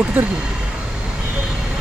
പൊട്ടിത്തെറിക്കും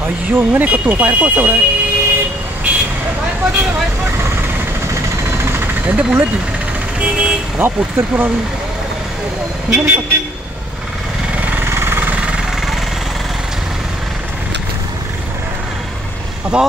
അയ്യോ ഇങ്ങനെ കത്തുവോ ഫയർഫോഴ്സ് അവിടെ എന്റെ ബുള്ളറ്റ് അതാ പൊട്ടിത്തെറിക്കണത് ഇങ്ങനെ കത്തും അതാ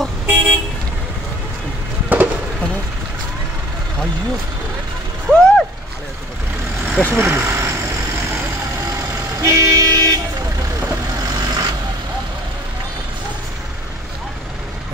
അതാ. അയ്യോ രക്ഷപ്പെട്ടില്ലേ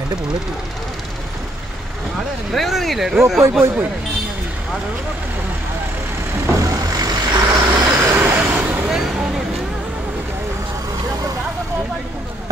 എന്റെ ബുള്ളറ്റ് ഓ പോയി പോയി പോയി.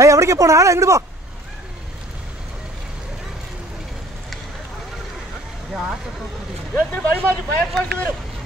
ഏയ് എവിടേക്ക് പോണ? ആടാ എങ്ങോട്ട് പോ?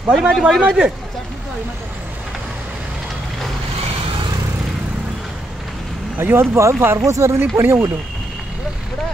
വഴി മാറ്റി വഴി മാറ്റി. അയ്യോ അത് ഫയർഫോഴ്സ് വരുന്നില്ല പണിയാ ಕೂಡ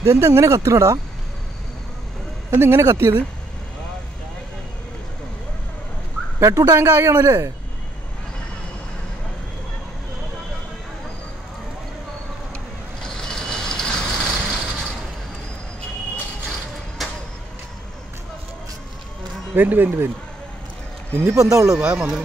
ഇതെന്താ ഇങ്ങനെ കത്തണടാ? എന്താ ഇങ്ങനെ കത്തിയത്? പെട്രോൾ ടാങ്ക് ആകണല്ലേ വേണ്ടി വേണ്ടി വേണ്ടി. ഇനിയിപ്പോൾ എന്താ ഉള്ളത്? വന്നില്ല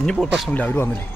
ഇനിയിപ്പോൾ പ്രശ്നമില്ല അവർ വന്നില്ലേ?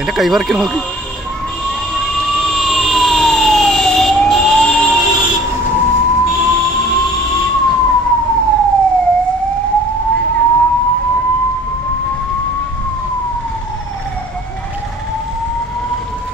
എന്റെ കൈവറക്കി നോക്ക്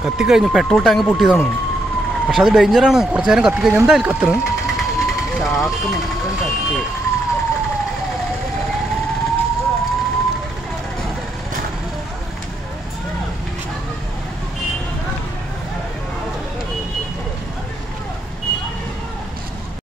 കത്തിക്കഴിഞ്ഞു പെട്രോൾ ടാങ്ക് പൊട്ടിയതാണ്? പക്ഷെ അത് ഡേഞ്ചറാണ്. കുറച്ച് നേരം കത്തിക്കഴിഞ്ഞു. എന്തായാലും കത്തണം. ചാക്ക് മൊത്തം